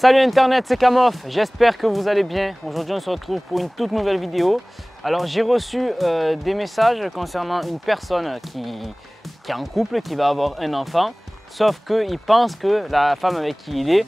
Salut Internet, c'est Kamof, j'espère que vous allez bien. Aujourd'hui on se retrouve pour une toute nouvelle vidéo. Alors j'ai reçu euh, des messages concernant une personne qui, qui est en couple, qui va avoir un enfant, sauf qu'il pense que la femme avec qui il est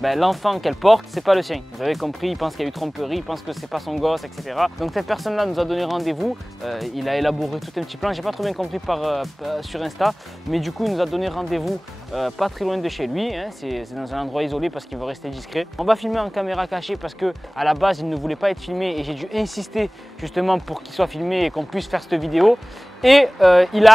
ben, l'enfant qu'elle porte, c'est pas le sien. Vous avez compris, il pense qu'il y a eu tromperie, il pense que c'est pas son gosse, etc. Donc cette personne-là nous a donné rendez-vous. Euh, il a élaboré tout un petit plan. J'ai pas trop bien compris par, euh, sur Insta, mais du coup il nous a donné rendez-vous euh, pas très loin de chez lui. Hein. C'est dans un endroit isolé parce qu'il veut rester discret. On va filmer en caméra cachée parce que à la base il ne voulait pas être filmé et j'ai dû insister justement pour qu'il soit filmé et qu'on puisse faire cette vidéo. Et il a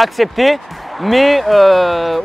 accepté, mais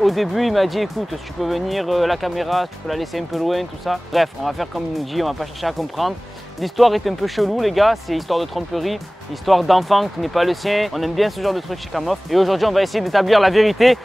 au début il m'a dit écoute, tu peux venir la caméra, tu peux la laisser un peu loin, tout ça. Bref, on va faire comme il nous dit, on va pas chercher à comprendre. L'histoire est un peu chelou les gars, c'est histoire de tromperie, histoire d'enfant qui n'est pas le sien. On aime bien ce genre de truc chez Kamof. Et aujourd'hui on va essayer d'établir la vérité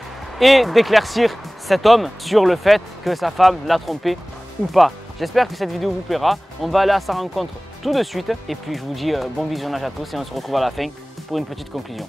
et d'éclaircir cet homme sur le fait que sa femme l'a trompé ou pas. J'espère que cette vidéo vous plaira. On va aller à sa rencontre tout de suite. Et puis je vous dis euh, bon visionnage à tous et on se retrouve à la fin pour une petite conclusion.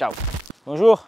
Ciao. Bonjour.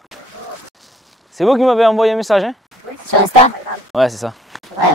C'est vous qui m'avez envoyé un message, hein? Sur Insta Ouais, c'est ça.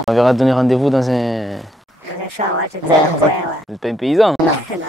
On verra donner rendez-vous dans un... Dans un champ, ouais, ouais. Vous n'êtes pas un paysan Non, non.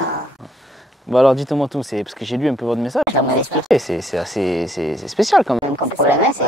Bon alors dites-moi tout, c'est parce que j'ai lu un peu votre message. C'est c'est assez c'est c'est spécial quand même. Comme problème, hein, c'est...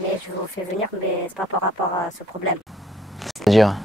Mais je vous fais venir, mais c'est pas par rapport à ce problème. C'est-à-dire?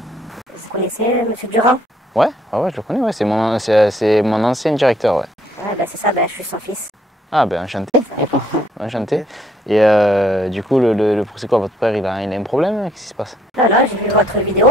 Vous connaissez M. Durand? Ouais, ah ouais, je le connais, ouais, c'est mon, c'est c'est mon ancien directeur, ouais. Ouais, ben c'est ça, ben je suis son fils. Ah ben enchanté, enchanté. Et euh, du coup, le, le, le- c'est quoi, votre père, il a, il a un problème Qu'est-ce qui se passe? Non, non, j'ai vu votre vidéo.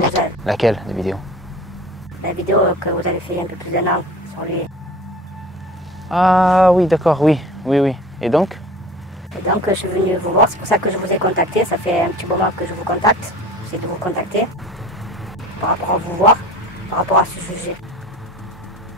Avez- Laquelle, la vidéo? La vidéo que vous avez fait il y a un peu plus d'un an sur lui. Ah oui, d'accord, oui, oui, oui. Et donc? Et donc, je suis venu vous voir, c'est pour ça que je vous ai contacté. Ça fait un petit moment que je vous contacte. J'essaie de vous contacter par rapport à vous voir, par rapport à ce sujet.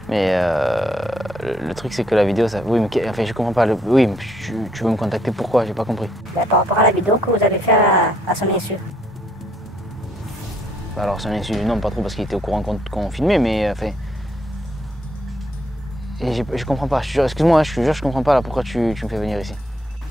Mais euh, le, le truc, c'est que la vidéo, ça. Oui, mais enfin, je comprends pas. Le... Oui, mais tu, tu veux me contacter pourquoi? J'ai pas compris. Ben, par rapport à la vidéo que vous avez fait à, à son insu. Bah, Alors, un insu, non, pas trop, parce qu'il était au courant qu'on qu'on filmait, mais euh, enfin. Et je comprends pas, excuse-moi, je te jure, je comprends pas là pourquoi tu, tu me fais venir ici.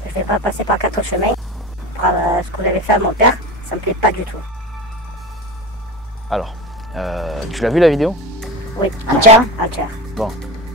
Je ne vais pas passer par quatre chemins. Par, euh, ce que vous avez fait à mon père, ça me plaît pas du tout. Alors, euh, tu l'as vu la vidéo? Oui, entière Entière. Bon,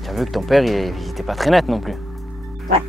tu as vu que ton père, il, il était pas très net non plus. Ouais.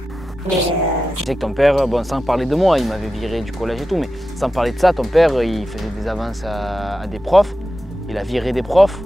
Mais euh, Tu sais que ton père, bon, sans parler de moi, il m'avait viré du collège et tout, mais sans parler de ça, ton père, il faisait des avances à, à des profs, il a viré des profs,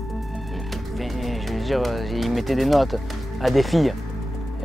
je veux dire, il mettait des notes à des filles.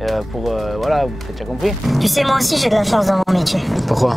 euh, pour, euh, voilà, tu as compris? Tu sais, moi aussi j'ai de la chance dans mon métier. Pourquoi?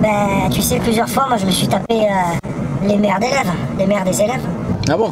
Ben, tu sais, plusieurs fois, moi je me suis tapé euh, les mères d'élèves, les mères des élèves. Ah bon?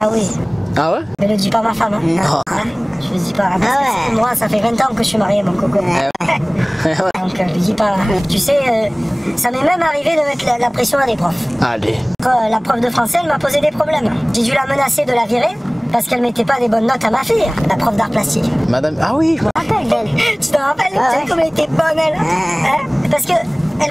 Ah oui, Ah ouais mais le dis pas à ma femme. Hein. Non. Hein je le dis pas. Parce que Moi, ça fait 20 ans que je suis marié, mon coco. Donc, euh, le dis pas. Tu sais, euh, ça m'est même arrivé de mettre la, la pression à des profs. Allez. Euh, la prof de français, elle m'a posé des problèmes. J'ai dû la menacer de la virer parce qu'elle mettait pas des bonnes notes à ma fille, la prof d'art plastique. Madame. Ah oui Je me rappelle d'elle. Tu te rappelles? Tu sais comme elle était bonne, elle? Hein? Parce que elle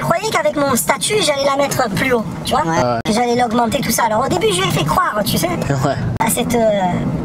croyait qu'avec mon statut, j'allais la mettre plus haut, tu vois Que j'allais l'augmenter, tout ça. Alors au début, je lui ai fait croire, tu sais Ouais. à cette... euh,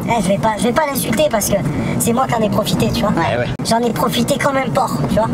eh, je vais pas, je vais pas l'insulter parce que c'est moi qui en ai profité, tu vois Ouais, ouais. J'en ai profité comme un porc, tu vois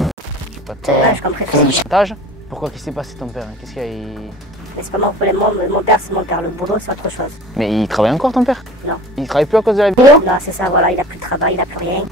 Je sais pas de Ouais, je comprends. chantage. Pourquoi Qu'est-ce qui s'est passé ton père hein? Qu'est-ce qu'il y a il- Mais c'est pas mon problème. Mon, mon père, c'est mon père. Le boulot, c'est autre chose. Mais il travaille encore ton père? Non. Il travaille plus à cause de la vidéo Non, c'est ça, voilà. Il a plus de travail, il a plus rien.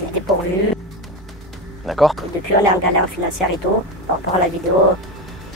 Il est dépourvu. D'accord. Depuis, on est en galère financière et tout. Par rapport à la vidéo,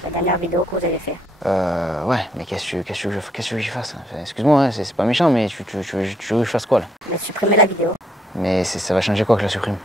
la dernière vidéo que vous avez fait. Euh, ouais, mais qu'est-ce que, qu'est-ce que, je- qu'est-ce que j'y fasse Enfin, Excuse-moi, hein, c'est, pas méchant, mais tu, tu, tu, tu veux que je fasse quoi là Mais supprimer la vidéo. Mais ça va changer quoi que je la supprime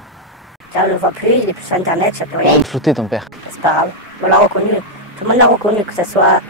Ça, on le voit plus, il est plus sur internet, ça peut rien. Il flouté ton père. C'est pas grave. On l'a reconnu. Tout le monde l'a reconnu, que ce soit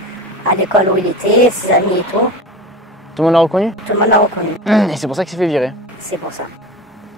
à l'école où il était, ses amis et tout. Tout le monde l'a reconnu Tout le monde l'a reconnu. Et c'est pour ça qu'il s'est fait virer. C'est pour ça.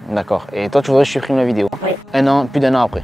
D'accord. Et toi, tu voudrais que je supprime la vidéo Oui, Un an, plus d'un an après.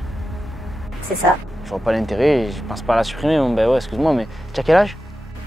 c'est ça. Je vois pas l'intérêt, je pense pas à la supprimer. Bon, ben ouais, excuse-moi, mais tu as quel âge?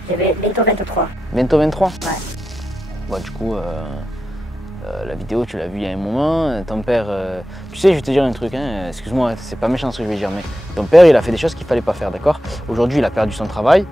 J'avais bientôt 23. Bientôt 23 Ouais. Bon, du coup, euh, euh, la vidéo, tu l'as vue il y a un moment. Ton père, euh, tu sais, je vais te dire un truc, hein, excuse-moi, c'est pas méchant ce que je vais dire, mais ton père, il a fait des choses qu'il fallait pas faire, d'accord? Aujourd'hui, il a perdu son travail.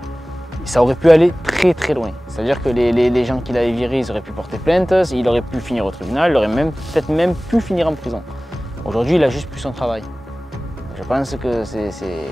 Ça aurait pu aller très très loin. C'est-à-dire que les, les- les gens qu'il avait virés, ils auraient pu porter plainte, il aurait pu finir au tribunal, il aurait même peut-être même pu finir en prison. Aujourd'hui, il a juste plus son travail. Je pense que c'est. c'est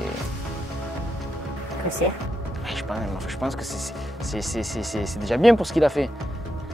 Je pense, je pense que c'est- déjà bien pour ce qu'il a fait.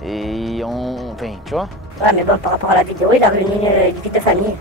Et on. Enfin, tu vois Ouais, mais bon, par rapport à la vidéo, il a ruiné une, une vie de famille.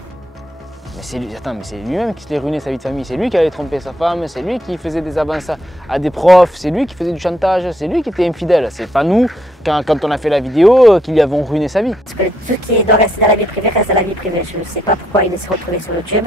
C'est lui, attends, mais c'est lui-même qui s'était ruiné sa vie de famille. C'est lui qui allait tromper sa femme, c'est lui qui faisait des avances à, des profs, c'est lui qui faisait du chantage, c'est lui qui était infidèle. C'est pas nous, quand, quand on a fait la vidéo, euh, qui lui avons ruiné sa vie. Parce que tout qui doit rester dans la vie privée reste dans la vie privée. Je ne sais pas pourquoi il s'est retrouvé sur YouTube.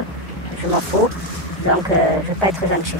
Je m'en fous. Donc, euh, je ne vais pas être gentil.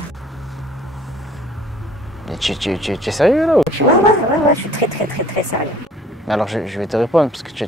Mais tu, tu- tu- tu es sérieux là ou tu- Ouais, ouais, ouais, ouais, je suis très, très, très, très sérieux. Mais alors je, je vais te répondre parce que tu,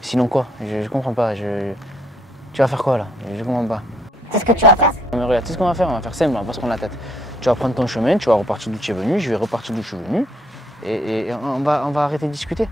Sinon quoi? Je, je comprends pas. Je... Tu vas faire quoi là Je comprends pas. C'est ce que tu vas faire. Mais regarde, sais ce qu'on va faire? On va faire simple, on va pas se prendre la tête. Tu vas prendre ton chemin, tu vas repartir d'où tu es venu, je vais repartir d'où je suis venu. Et, on, va, on va arrêter de discuter.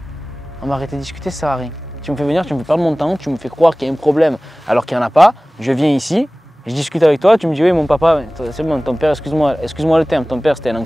On va arrêter de discuter, ça sert à rien. Tu me fais venir, tu me fais perdre mon temps, tu me fais croire qu'il y a un problème alors qu'il n'y en a pas. Je viens ici, je discute avec toi, tu me dis oui mon papa, c'est bon, ton père, excuse-moi, excuse-moi le terme, ton père c'était un.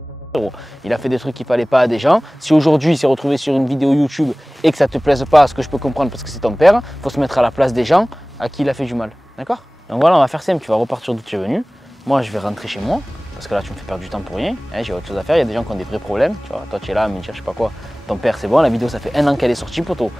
Il a fait des trucs qu'il fallait pas à des gens. Si aujourd'hui il s'est retrouvé sur une vidéo YouTube et que ça te plaise pas, ce que je peux comprendre parce que c'est ton père, faut se mettre à la place des gens à qui il a fait du mal. D'accord? Donc voilà, on va faire simple, tu vas repartir d'où tu es venu. Moi je vais rentrer chez moi, parce que là tu me fais perdre du temps pour rien. Hein, J'ai autre chose à faire, il y a des gens qui ont des vrais problèmes. Tu vois, toi tu es là à me dire je sais pas quoi. Ton père c'est bon, la vidéo ça fait un an qu'elle est sortie poteau.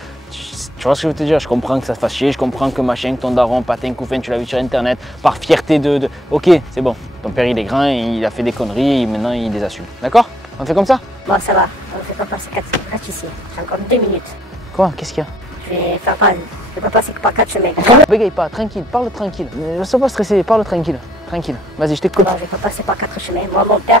Tu, tu vois ce que je veux te dire? Je comprends que ça te fasse chier, je comprends que machin, que ton daron, patin, couffin, tu l'as vu sur internet, par fierté de. de- Ok, c'est bon. Ton père il est grand, il a fait des conneries, et maintenant il les assume. D'accord? On fait comme ça? Bon, ça va. On ne fait pas passer 4 reste ici. J'ai encore 2 minutes. Quoi? Qu'est-ce qu'il y a? Je vais faire pas. Je vais pas passer par 4 chemins. Bégaye pas, tranquille, parle tranquille. Ne sois pas stressé, parle tranquille. Tranquille. Vas-y, je t'écoute. Je vais pas passer par 4 chemins. Moi, mon père,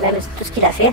même tout ce qu'il a fait,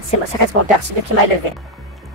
c'est moi, ça reste mon père. C'est lui qui m'a élevé.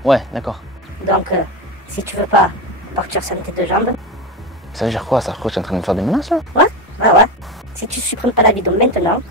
Ouais, d'accord. Donc, euh, si tu veux pas partir sur tes deux jambes, Ça veut dire quoi Ça? Veut dire que tu es en train de me faire des menaces là? Ouais, ouais, ouais. Si tu supprimes pas la vidéo maintenant,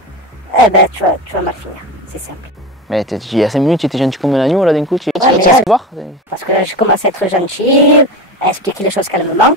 eh ben, tu vas, tu vas mal finir. C'est simple. Mais il y a 5 minutes, tu étais gentil comme un agneau là d'un coup, tu Ouais, là- voir Parce que là, je commence à être gentil, à expliquer les choses calmement.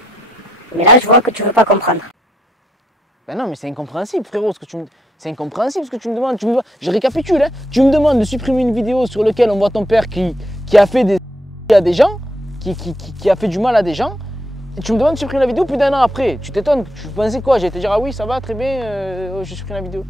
Mais là, je vois que tu veux pas comprendre. Ben non, mais c'est incompréhensible, frérot, ce que tu me... C'est incompréhensible ce que tu me demandes. Tu me... Je récapitule, hein. Tu me demandes de supprimer une vidéo sur laquelle on voit ton père qui, qui a fait des à des gens, qui, qui, qui- qui a fait du mal à des gens. Et tu me demandes de supprimer la vidéo plus d'un an après. Tu t'étonnes. Tu pensais quoi? J'allais te dire, ah oui, ça va, très bien, euh, je supprime la vidéo.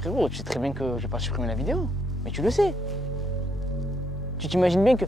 Frérot, tu sais très bien que je vais pas supprimer la vidéo. Mais tu le sais. Tu t'imagines bien que.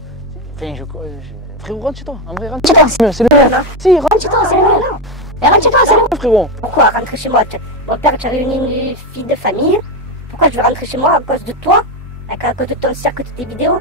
Enfin, je... je- Frérot, rentre chez toi. En vrai, rentre chez toi. C'est le mieux. Si, rentre Rentre chez toi, c'est le mieux, non Mais rentre chez toi, c'est le mieux. frérot? Pourquoi rentrer chez moi? Tu- Mon père, tu as réuni une fille de famille. Pourquoi je vais rentrer chez moi à cause de toi? À cause de ton cercle de tes vidéos?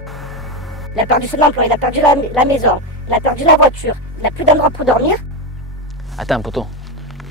Il a perdu son emploi, il a perdu la, la maison, il a perdu la voiture, il n'a plus d'endroit pour dormir. Attends, poto.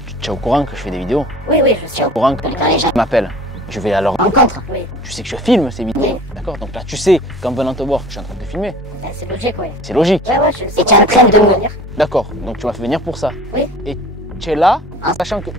Tu tu es au courant que je fais des vidéos? Oui, oui, je suis au courant que Quand les gens m'appellent. Je vais à leur rencontre. Oui, Tu sais que je filme ces vidéos. Oui. D'accord Donc là, tu sais qu'en venant te voir, je suis en train de te filmer. ben, c'est logique, oui. C'est logique. Ouais, ouais, je sais. Et tu es en train de venir. D'accord. Donc tu m'as fait venir pour ça. Oui. Et tu es là en sachant que.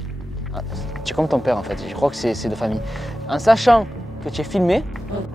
Ah, Tu es comme ton père en fait. Je crois que c'est de famille. En sachant que tu es filmé,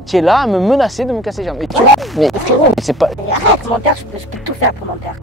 tu es là à me menacer de me casser les jambes. Et tu... Mais frérot, mais c'est pas. Mais arrête, mon père, je peux, je peux tout faire pour mon père.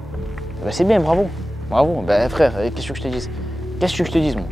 Ben, c'est bien, bravo. Bravo. Ben frère, euh, qu'est-ce que je te dise? Qu'est-ce que je te dise, moi?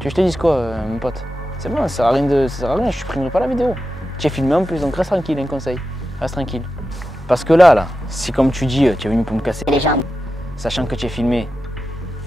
Tu veux que je te dise quoi, euh, mon pote? C'est bon, ça sert à rien de. Ça sert à rien, je supprimerai pas la vidéo. Tu es filmé en plus, donc reste tranquille, un conseil. Reste tranquille. Parce que là, là, si comme tu dis, tu es venu pour me casser Les gens. sachant que tu es filmé,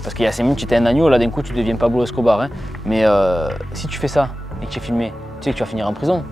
parce qu'il y a 5 minutes tu étais un agneau, là d'un coup tu deviens Pablo Escobar, hein. mais euh, si tu fais ça et que tu es filmé, tu sais que tu vas finir en prison.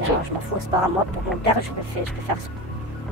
Non, je m'en fous, c'est pas à moi. Pour mon père, je peux faire, je peux faire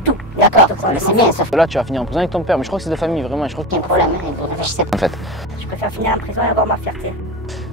tout. D'accord, c'est bien, sauf Là tu vas finir en prison avec ton père, mais je crois que c'est de famille, vraiment, je crois qu'il y a un problème. hein. En fait. Je préfère finir en prison et avoir ma fierté.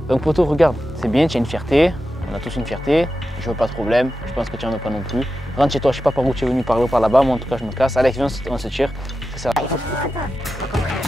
Donc poto, regarde, c'est bien, tu as une fierté, on a tous une fierté, je veux pas de problème, je pense que tu en as pas non plus. Rentre chez toi, je sais pas par où tu es venu, par là ou par là-bas, moi en tout cas je me casse. Alex, viens, on se- tire. C'est ça.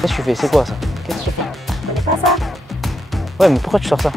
Qu'est-ce que tu fais? C'est quoi ça? Qu'est-ce que tu fais? Connais pas ça Ouais, mais pourquoi tu sors ça?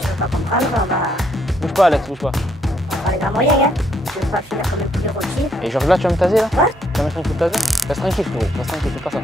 Tu veux pas comprendre, va, Bouge pas Alex, bouge pas. on dans moyen, hein. Tu veux pas finir comme un poulet rôti Et genre là tu vas me taser là? Ouais. Tu vas mettre un coup de taser? Reste tranquille frérot, reste tranquille, fais pas ça.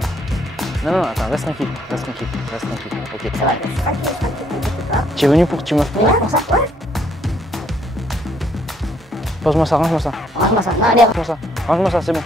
Non, non, attends, reste tranquille, reste tranquille, reste tranquille. Ok. Ça va, je suis tranquille, tranquille. Tu es venu pour que tu me... Ouais, pour ça, ouais. Pose-moi ça, range-moi ça. Range-moi ça. Non, allez, Range-moi ça, range-moi ça, c'est bon.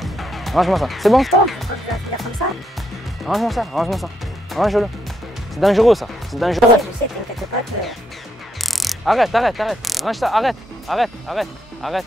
Range-moi ça, c'est bon comme ça Range-moi ça, range-moi ça. Range-le. C'est dangereux ça, c'est dangereux. Ouais, je sais, t'inquiète pas que... Arrête, arrête, arrête. Range ça, arrête, arrête, arrête, arrête.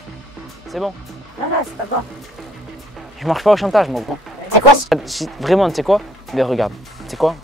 C'est bon. Non, non, c'est pas bon. Je marche pas au chantage, moi. gros. C'est quoi vraiment, tu sais quoi? Mais regarde, tu sais quoi?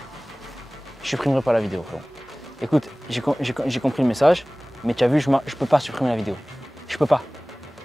Je supprimerai pas la vidéo, frérot. Écoute, j'ai com- j'ai com- j'ai compris le message. Mais tu as vu, je ne peux pas supprimer la vidéo. Je peux pas.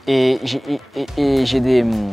Et j'ai des. hum,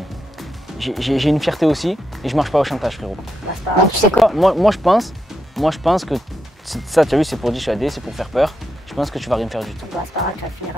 j'ai- une fierté aussi et je marche pas au chantage, frérot. Bah, Donc tu sais quoi? Moi, moi je pense, moi je pense que ça, tu as vu, c'est pour dissuader, c'est pour faire peur. Je pense que tu vas rien faire du tout. Bah, c'est pas grave, tu vas finir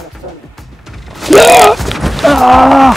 à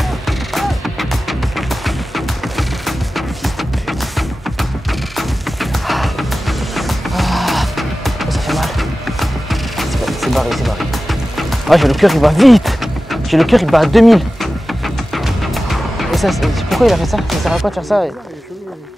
Ah, j'ai le cœur, il va vite. J'ai le cœur, il bat à 2000. Et ça, pourquoi il a fait ça? Ça sert à quoi de faire ça?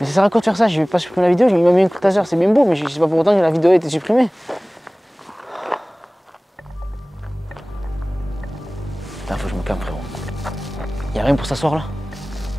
Mais ça sert à quoi de faire ça? Je vais pas supprimer la vidéo, il m'a mis un coup de taser, c'est bien beau, mais je sais pas pour autant que la vidéo a été supprimée. Putain, faut que je me calme, frérot. Y a rien pour s'asseoir là?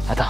Attends.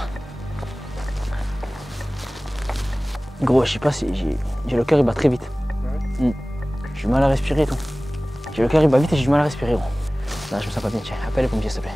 Gros, je sais pas si j'ai j'ai le cœur, il bat très vite. Hmm. J'ai mal à respirer et tout. J'ai le cœur, il bat vite et j'ai du mal à respirer, gros. Là, je me sens pas bien, tiens. Appelle les pompiers, s'il te plaît.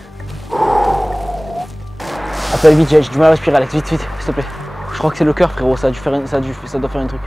Appelle vite, j'ai j'ai du mal à respirer, Alex, vite, vite, s'il te plaît. Je crois que c'est le cœur, frérot, ça a dû faire ça, a dû- ça doit faire un truc.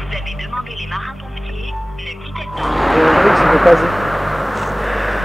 Vous avez demandé les marins-pompiers, ne quittez pas. Alex, il veut pas dire.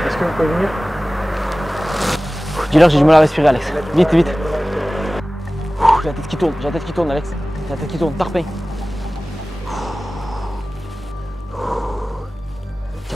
Est-ce que vous pouvez venir? Dis-leur j'ai du mal à respirer, Alex. Vite, vite. J'ai la tête qui tourne, j'ai la tête qui tourne, Alex. J'ai la tête qui tourne, tarpin.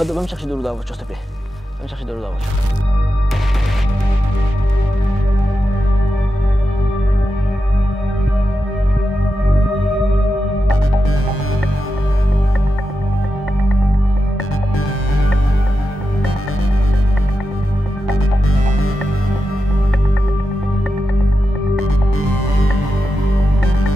მოქმედება იმ სახში დრო დავაჭო სტეპი. იმ სახში დრო დავაჭო.